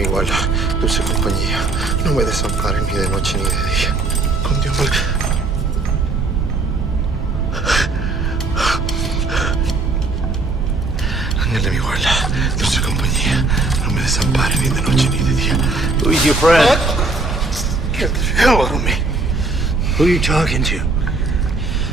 mi guarda, dulce compañía. No me desampares ni de noche ni de día. Con Dios me... Ángel de mi guarda, dulce compañía. No me desampares ni de noche ni de día. Who's your friend? Get the hell out of me. Who are you talking to?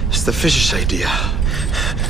It's the fish's idea.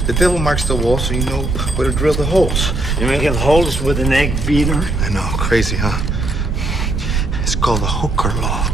The devil marks the wall so you know where to drill the holes. You're making holes with an egg beater? I know, crazy, huh? It's called the Hooke's law.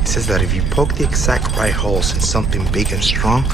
It says that if you poke the exact right holes in something big and strong,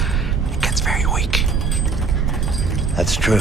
it gets very weak. That's true.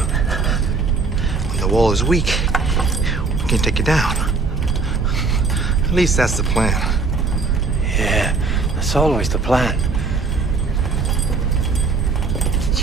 When the wall is weak, we can take it down. At least that's the plan. Yeah, that's always the plan.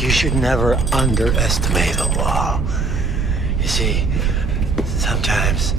You should never underestimate the wall. You see, sometimes,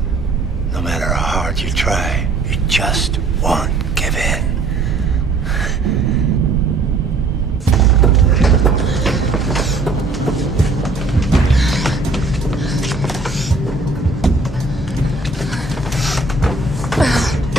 no matter how hard you try, you just won't give in.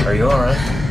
Are you all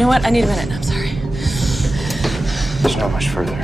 know what? I need a minute. I'm sorry. There's not much further.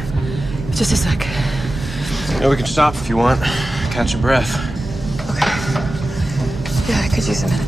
Just a sec. Yeah, we can stop if you want. Catch your breath. Okay. Yeah, I could use a minute.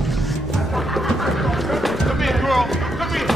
Come here, girl. Come here.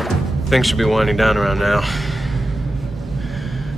Things should be winding down around now.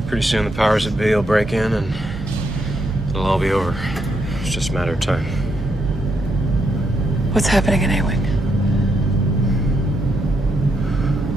Pretty soon the powers that be will break in and it'll all be over. It's just a matter of time. What's happening in A-Wing?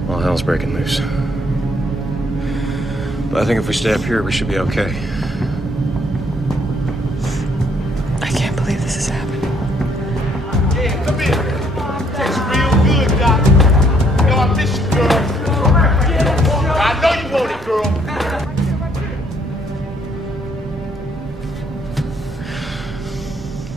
All hell's breaking loose. But I think if we stay up here, we should be okay. I can't believe this is happening. Yeah, come here. Tastes real good, Doc. You know I miss you, girl. I know you want it, girl.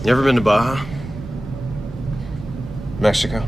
You ever been to Baja? Mexico?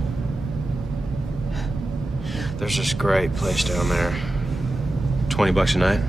There's this great place down there. 20 bucks a night.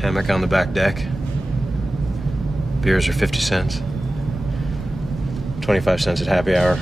Hammock on the back deck. Beers are 50 cents. 25 cents at happy hour.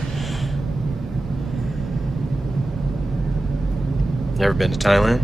Never been to Thailand?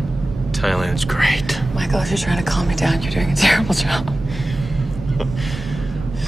Thailand's great. Michael, if you're trying to calm me down, you're doing a terrible job.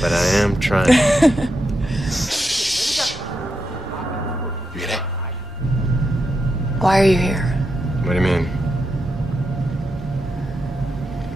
But I am trying. Why are you here? what do you mean?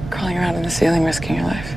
Crawling around in the ceiling, risking your life.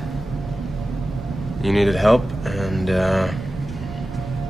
You needed help, and uh,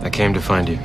I came to find you.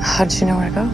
How did you know where to go?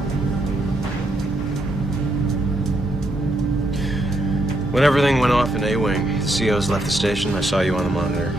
When everything went off in A-Wing, the COs left the station, I saw you on the monitor.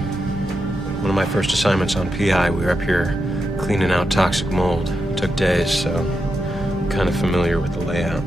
One of my first assignments on PI, we were up here cleaning out toxic mold. Took days, so I'm kind of familiar with the layout.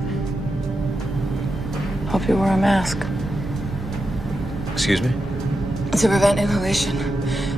Hope you wore a mask. Excuse me? To prevent inhalation.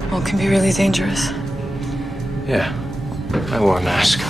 Mold can be really dangerous. Yeah, I wore a mask.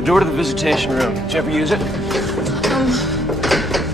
The door to the visitation room. Did you ever use it? Um,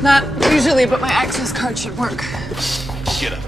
not usually, but my access card should work. Get up.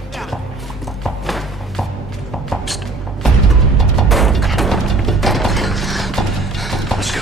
Let's go.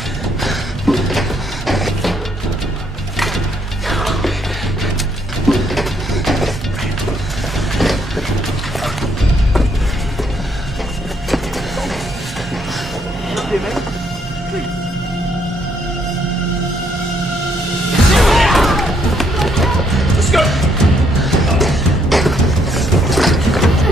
Please.